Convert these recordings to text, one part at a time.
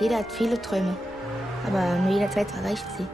Jeder hat viele Träume, aber nur jeder Zweite erreicht sie.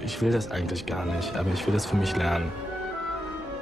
Ich will das eigentlich gar nicht, aber ich will das für mich lernen.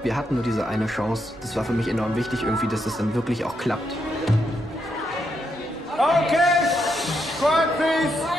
Wir hatten nur diese eine Chance. Das war für mich enorm wichtig, irgendwie, dass das dann wirklich auch klappt. Okay, quiet please.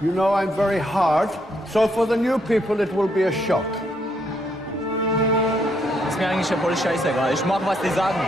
You know I'm very hard, so for the new people it will be a shock. Ist mir eigentlich ja voll scheißegal. Ich mach, was die sagen.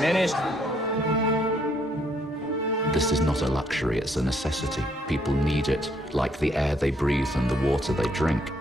Mehr nicht. This is not a luxury, it's a necessity. People need it, like the air they breathe and the water they drink.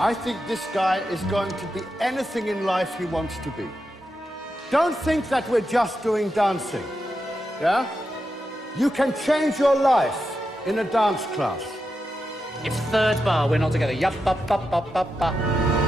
I think this guy is going to be anything in life he wants to be. Don't think that we're just doing dancing, yeah? You can change your life in a dance class. If third bar we're not together, yup, up, up, up, up, up.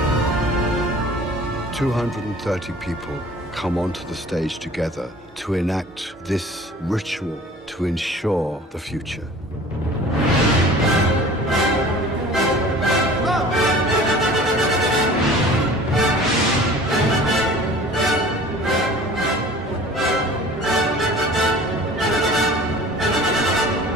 230 people come onto the stage together to enact this ritual to ensure the future.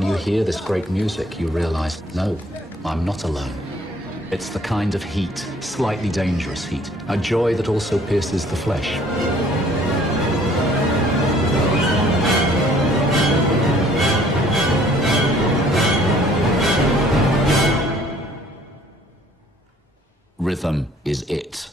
When you hear this great music, you realize, no, I'm not alone. It's the kind of heat, slightly dangerous heat, a joy that also pierces the flesh. Rhythm is it.